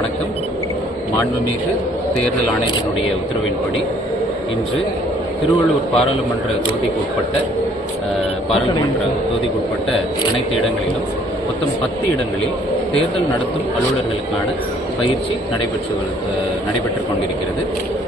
வணக்கம். மாண்புமிகு தேர்தல் ஆணையத்தினுடைய உத்தரவின்படி இன்று திருவள்ளூர் பாராளுமன்ற தொகுதிக்கு உட்பட்ட பாராளுமன்ற தொகுதிக்கு உட்பட்ட அனைத்து இடங்களிலும் மொத்தம் பத்து இடங்களில் தேர்தல் நடத்தும் அலுவலர்களுக்கான பயிற்சி நடைபெற்று நடைபெற்றுக் கொண்டிருக்கிறது.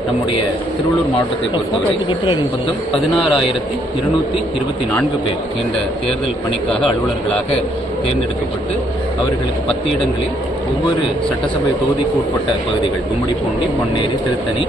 நம்முடைய திருவள்ளூர் மாவட்டத்தை பொறுத்தவரை மொத்தம் பதினாறாயிரத்தி இருநூத்தி இருபத்தி நான்கு பேர் இந்த தேர்தல் பணிக்காக அலுவலர்களாக தேர்ந்தெடுக்கப்பட்டு அவர்களுக்கு பத்து இடங்களில் ஒவ்வொரு சட்டசபை தொகுதிக்கு உட்பட்ட பகுதிகள் கும்மிடிப்பூண்டி பொன்னேரி திருத்தணி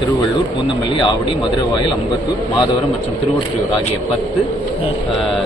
திருவள்ளூர் பூந்தமல்லி ஆவடி மதுரவாயல் அம்பத்தூர் மாதவரம் மற்றும் திருவொற்றியூர் ஆகிய பத்து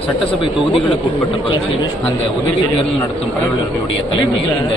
சட்டசபை தொகுதிகளுக்கு உட்பட்ட பகுதியில் அந்த உதவி தேர்தல் நடத்தும் அலுவலர்களுடைய தலைமையில் இந்த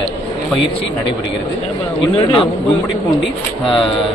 பயிற்சி நடைபெறுகிறது. இன்று நாம் கும்மிடிப்பூண்டி அஹ்,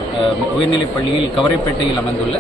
உயர்நிலைப் பள்ளியில் கவரைப்பேட்டையில் அமைந்துள்ள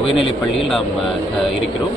உயர்நிலைப் பள்ளியில் நாம் அஹ், இருக்கிறோம்.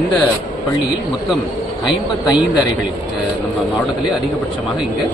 இந்த பள்ளியில் மொத்தம் ஐம்பத்தைந்து அறைகளில் நம்ம மாவட்டத்திலே அதிகபட்சமாக இங்கே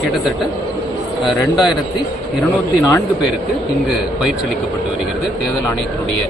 கிட்டத்தட்ட ரெண்டாயிரத்தி இருநூத்தி நான்கு பேருக்கு இங்கு பயிற்சி அளிக்கப்பட்டு வருகிறது. தேர்தல் ஆணையத்தினுடைய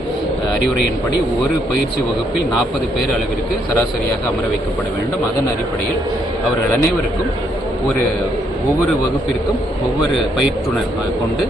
அறிவுரையின்படி ஒரு பயிற்சி வகுப்பில் நாற்பது பேர் அளவிற்கு சராசரியாக அமர வைக்கப்பட வேண்டும். அதன் அடிப்படையில் அவர்கள் அனைவருக்கும் ஒரு ஒவ்வொரு வகுப்பிற்கும் ஒவ்வொரு பயிற்றுனர் கொண்டு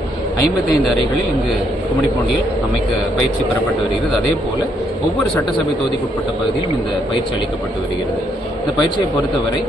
ஐம்பத்தைந்து அறைகளில் இங்கு கும்மிடிப்பூண்டியில் அமைக்க பயிற்சி பெறப்பட்டு வருகிறது. அதே போல ஒவ்வொரு சட்டசபை தொகுதிக்குட்பட்ட பகுதியிலும் இந்த பயிற்சி அளிக்கப்பட்டு வருகிறது. இந்த பயிற்சியை பொறுத்தவரை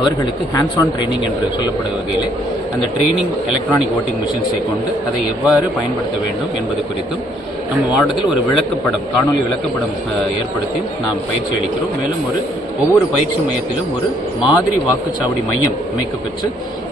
அவர்களுக்கு ஹேண்ட்ஸ் ஆன் ட்ரைனிங் என்று சொல்லப்படும் வகையில் அந்த ட்ரைனிங் எலக்ட்ரானிக் ஓட்டிங் மிஷின்ஸை கொண்டு அதை எவ்வாறு பயன்படுத்த வேண்டும் என்பது குறித்தும் நம்ம மாவட்டத்தில் ஒரு விளக்கப்படம் காணொலி விளக்கப்படம் ஏற்படுத்தி நாம் பயிற்சி அளிக்கிறோம். மேலும் ஒரு ஒவ்வொரு பயிற்சி மையத்திலும் ஒரு மாதிரி வாக்குச்சாவடி மையம் அமைக்கப்பெற்று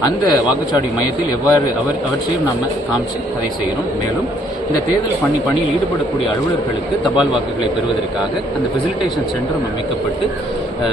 அந்த வாக்குச்சாவடி மையத்தில் எவ்வாறு அவர் அவற்றையும் நாம் காமிச்சு அதை செய்கிறோம். மேலும் இந்த தேர்தல் பணி பணியில் ஈடுபடக்கூடிய அலுவலர்களுக்கு தபால் வாக்குகளை பெறுவதற்காக அந்த ஃபெசிலிட்டேஷன் சென்டரும் அமைக்கப்பட்டு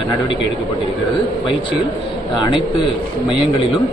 நடவடிக்கை எடுக்கப்பட்டிருக்கிறது. பயிற்சியில் அனைத்து மையங்களிலும்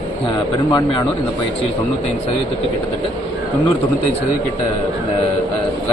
பெரும்பான்மையானோர் இந்த பயிற்சியில் தொண்ணூத்தைந்து சதவீதத்துக்கு கிட்டத்தட்ட தொண்ணூறு தொண்ணூத்தைந்து சதவீத கிட்ட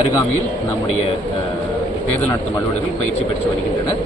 அருகாமையில் நம்முடைய தேர்தல் நடத்தும் அலுவலர்கள் பயிற்சி பெற்று வருகின்றனர்.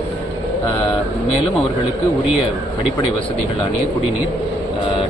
மேலும் அவர்களுக்கு உரிய அடிப்படை வசதிகளான குடிநீர்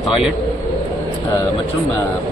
டாய்லெட் மற்றும்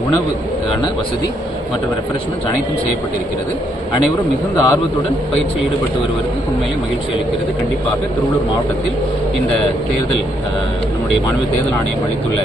உணவுக்கான வசதி மற்றும் ரெஃப்ரெஷ்மெண்ட்ஸ் அனைத்தும் செய்யப்பட்டிருக்கிறது. அனைவரும் மிகுந்த ஆர்வத்துடன் பயிற்சியில் ஈடுபட்டு வருவதற்கு உண்மையிலே மகிழ்ச்சி அளிக்கிறது. கண்டிப்பாக திருவள்ளூர் மாவட்டத்தில் இந்த தேர்தல் நம்முடைய மாநில தேர்தல் ஆணையம் அளித்துள்ள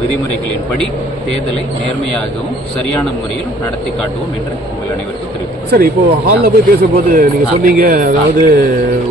விதிமுறைகளின்படி தேர்தலை நேர்மையாகவும் சரியான முறையில் நடத்தி காட்டுவோம் என்று உங்கள் அனைவருக்கும் தெரிவித்துள்ளேன் சார் இப்போ ஹாலில் போய் பேசும்போது நீங்க சொன்னீங்க அதாவது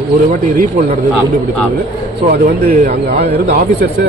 ஒரு வாட்டி ரீபோல் நடந்தது குண்டுபிடித்தது. ஸோ அது வந்து அங்க இருந்த ஆபீசர்ஸ்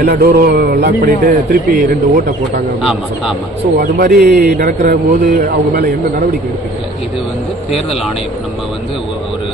எல்லா டோரும் லாக் பண்ணிட்டு திருப்பி ரெண்டு ஓட்டை போட்டாங்க ஆமாம் ஆமாம் ஸோ அது மாதிரி நடக்கிற போது அவங்க மேல என்ன நடவடிக்கை எடுப்பீங்க? இது வந்து தேர்தல் ஆணையம். நம்ம வந்து ஒரு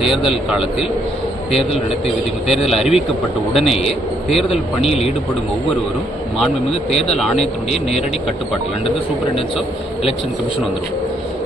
தேர்தல் காலத்தில் தேர்தல் நடத்தை விதி தேர்தல் அறிவிக்கப்பட்ட உடனேயே தேர்தல் பணியில் ஈடுபடும் ஒவ்வொருவரும் மாண்புமிகு தேர்தல் ஆணையத்தினுடைய நேரடி கட்டுப்பாட்டில் under superintendence of election commission வந்துடும்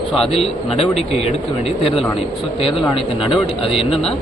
ஸோ அதில் நடவடிக்கை எடுக்க வேண்டியது தேர்தல் ஆணையம். ஸோ தேர்தல் ஆணையத்தின் நடவடிக்கை அது என்னன்னா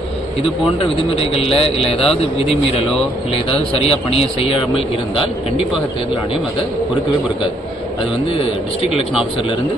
இது போன்ற விதிமுறைகளில் இல்லை ஏதாவது விதிமீறலோ இல்லை ஏதாவது சரியாக பணியை செய்யாமல் இருந்தால் கண்டிப்பாக தேர்தல் ஆணையம் அதை பொறுக்கவே பொறுக்காது. அது வந்து டிஸ்ட்ரிக்ட் எலெக்ஷன் ஆஃபீஸர்லேருந்து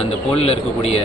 அந்த போலில் இருக்கக்கூடிய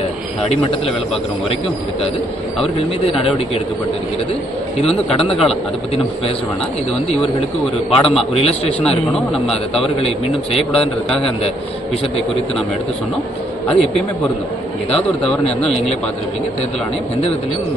அடிமட்டத்தில் வேலை பார்க்குறவங்க வரைக்கும் இருக்காது. அவர்கள் மீது நடவடிக்கை எடுக்கப்பட்டு இருக்கிறது இது வந்து கடந்த காலம் அதை பற்றி நம்ம பேச வேணாம். இது வந்து இவர்களுக்கு ஒரு பாடமாக ஒரு இல்லஸ்ட்ரேஷனாக இருக்கணும். நம்ம அந்த தவறுகளை மீண்டும் செய்யக்கூடாதுன்றதுக்காக அந்த விஷயத்தை குறித்து நாம் எடுத்து சொன்னோம். அது எப்பயுமே பொருந்தும். ஏதாவது ஒரு தவறு நேர்ந்தால் நீங்களே பார்த்துருப்பீங்க. தேர்தல் ஆணையம் எந்த விதத்திலையும்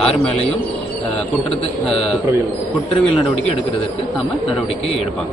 யார் மேலேயும் குற்றத்தை குற்றவியல். நடவடிக்கை எடுக்கிறதுக்கு நாம நடவடிக்கை எடுப்பாங்க.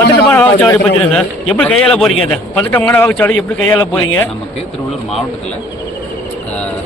பதட்டமான வாக்குச்சாவடி சார். எப்படி கையாள போறீங்க அதை? பதட்டமான வாக்குச்சாவடி எப்படி கையாள போறீங்க? நமக்கு திருவள்ளூர் மாவட்டத்தில்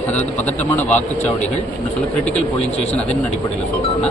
அதாவது பதட்டமான வாக்குச்சாவடிகள் என்ன சொல்ல கிரிட்டிக்கல் போலிங் ஸ்டேஷன் அதன் அடிப்படையில் சொல்கிறோம்னா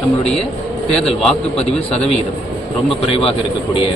நம்மளுடைய தேர்தல் வாக்குப்பதிவு சதவீதம் ரொம்ப குறைவாக இருக்கக்கூடிய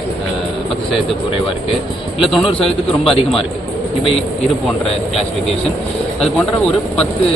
பத்து சதவீதத்துக்கு குறைவாக இருக்குது இல்லை தொண்ணூறு சதவீதத்துக்கு ரொம்ப அதிகமாக இருக்குது இவை இது போன்ற கிளாசிஃபிகேஷன் அது போன்ற ஒரு பத்து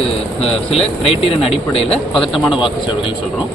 சில கிரைட்டீரியன் அடிப்படையில் பதட்டமான வாக்குச்சாவடிகள் சொல்கிறோம்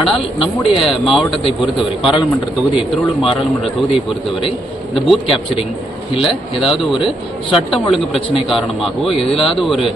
ஆனால் நம்முடைய மாவட்டத்தை பொறுத்தவரை பாராளுமன்ற தொகுதியை திருவள்ளூர் பாராளுமன்ற தொகுதியை பொறுத்தவரை இந்த பூத் கேப்சரிங் இல்லை ஏதாவது ஒரு சட்டம் ஒழுங்கு பிரச்சனை காரணமாகவோ ஏதாவது ஒரு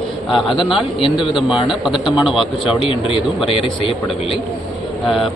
அதனால் எந்த விதமான பதட்டமான வாக்குச்சாவடி என்று எதுவும் வரையறை செய்யப்படவில்லை.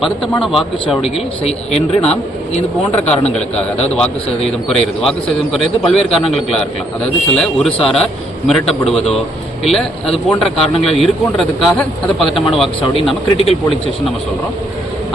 பதட்டமான வாக்குச்சாவடிகள் செய் என்று நாம் இது போன்ற காரணங்களுக்காக அதாவது வாக்கு சதவீதம் குறையிறது. வாக்கு சதவீதம் குறையிறது பல்வேறு காரணங்களுக்கெல்லாம் இருக்கலாம். அதாவது சில ஒரு சாரார் மிரட்டப்படுவதோ இல்லை அது போன்ற காரணங்கள் இருக்குன்றதுக்காக அது பதட்டமான வாக்குச்சாவடி நம்ம கிரிட்டிக்கல் போலிங் ஸ்டேஷன் நம்ம சொல்கிறோம்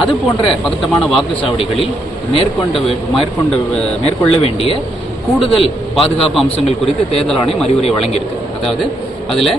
அது போன்ற பதட்டமான வாக்குச்சாவடிகளில் மேற்கொண்ட மேற்கொண்ட மேற்கொள்ள வேண்டிய கூடுதல் பாதுகாப்பு அம்சங்கள் குறித்து தேர்தல் ஆணையம் அறிவுரை வழங்கியிருக்கு. அதாவது அதில்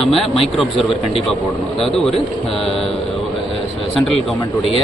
நம்ம மைக்ரோ அப்சர்வர் கண்டிப்பாக போடணும். அதாவது ஒரு சென்ட்ரல் கவர்மெண்ட்டுடைய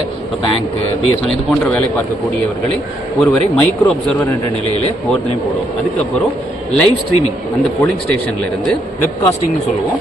பேங்க் பிஎஸ்என் இது போன்ற வேலை பார்க்கக்கூடியவர்களை ஒருவரை மைக்ரோ அப்சர்வர் என்ற நிலையில் ஒவ்வொருத்தரையும் போடுவோம். அதுக்கப்புறம் லைவ் ஸ்ட்ரீமிங் அந்த போலிங் ஸ்டேஷன்லேருந்து வெப்காஸ்டிங்னு சொல்லுவோம்.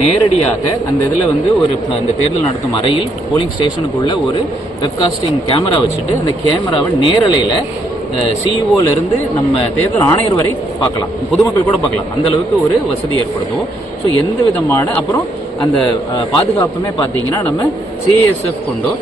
நேரடியாக அந்த இதில் வந்து ஒரு அந்த தேர்தல் நடத்தும் அறையில் போலிங் ஸ்டேஷனுக்குள்ள ஒரு வெப்காஸ்டிங் கேமரா வச்சுட்டு அந்த கேமராவை நேரலையில் சிஇஓல இருந்து நம்ம தேர்தல் ஆணையர் வரை பார்க்கலாம். பொதுமக்கள் கூட பார்க்கலாம். அந்த அளவுக்கு ஒரு வசதி ஏற்படுத்துவோம் ஸோ எந்த விதமான அப்புறம் அந்த பாதுகாப்புமே பார்த்தீங்கன்னா நம்ம சிஎஸ்எஃப் கொண்டோ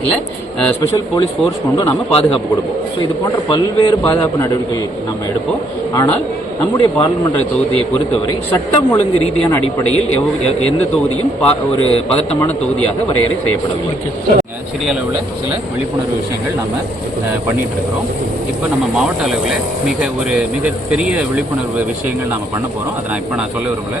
இல்லை ஸ்பெஷல் போலீஸ் ஃபோர்ஸ் கொண்டோ நம்ம பாதுகாப்பு கொடுப்போம். ஸோ இது போன்ற பல்வேறு பாதுகாப்பு நடவடிக்கைகள் நம்ம எடுப்போம். ஆனால் நம்முடைய பாராளுமன்ற தொகுதியை பொறுத்தவரை சட்டம் ஒழுங்கு ரீதியான அடிப்படையில் எந்த தொகுதியும் பா- ஒரு பதட்டமான தொகுதியாக வரையறை செய்யப்படவில்லை. சிறிய அளவில் சில விழிப்புணர்வு விஷயங்கள் நம்ம அஹ், பண்ணிட்டு இருக்கிறோம் இப்போ நம்ம மாவட்ட அளவில் மிக ஒரு மிக பெரிய விழிப்புணர்வு விஷயங்கள் நாம பண்ண போகிறோம் அதை நான் இப்போ நான் சொல்ல விரும்பல.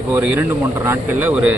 இப்போ ஒரு இரண்டு மூன்று நாட்களில் ஒரு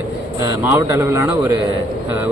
மாவட்ட அளவிலான ஒரு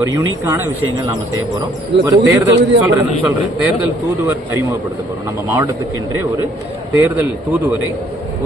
ஒரு யுனிக்கான விஷயங்கள் நாம செய்ய போகிறோம் ஒரு தேர்தல் சொல்றேன் சொல்றேன். தேர்தல் தூதுவர் அறிமுகப்படுத்த போகிறோம் நம்ம மாவட்டத்துக்கென்றே ஒரு தேர்தல் தூதுவரை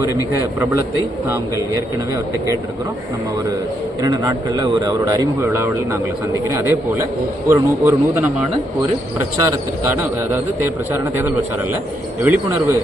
ஒரு மிக பிரபலத்தை நாங்கள் ஏற்கனவே அவர்கிட்ட கேட்டிருக்கிறோம். நம்ம ஒரு இரண்டு நாட்களில் ஒரு அவரோட அறிமுக விழாவில் நாங்கள் சந்திக்கிறேன். அதே போல ஒரு நூ ஒரு நூதனமான ஒரு பிரச்சாரத்திற்கான அதாவது தேர் பிரச்சாரண தேர்தல் பிரச்சாரம் இல்லை விழிப்புணர்வு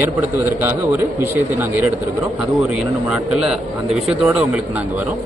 ஏற்படுத்துவதற்காக ஒரு விஷயத்தை நாங்கள் ஏறெடுத்திருக்கிறோம். அதுவும் ஒரு இரண்டு மூணு நாட்களில் அந்த விஷயத்தோட உங்களுக்கு நாங்கள் வரோம்.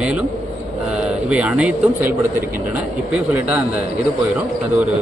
மேலும் இவை அனைத்தும் செயல்படுத்த இருக்கின்றன இப்பயே சொல்லிட்டா அந்த இது போயிடும் அது ஒரு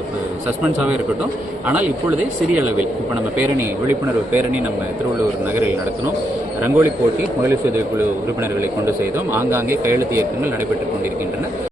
சஸ்பென்ஸாகவே இருக்கட்டும். ஆனால் இப்பொழுதே சிறிய அளவில் இப்போ நம்ம பேரணி விழிப்புணர்வு பேரணி நம்ம திருவள்ளூர் நகரில் நடத்தினோம். ரங்கோலி போட்டி மகளிர் சுய குழு உறுப்பினர்களை கொண்டு செய்தோம். ஆங்காங்கே கையெழுத்து இயக்கங்கள் நடைபெற்றுக் கொண்டிருக்கின்றன.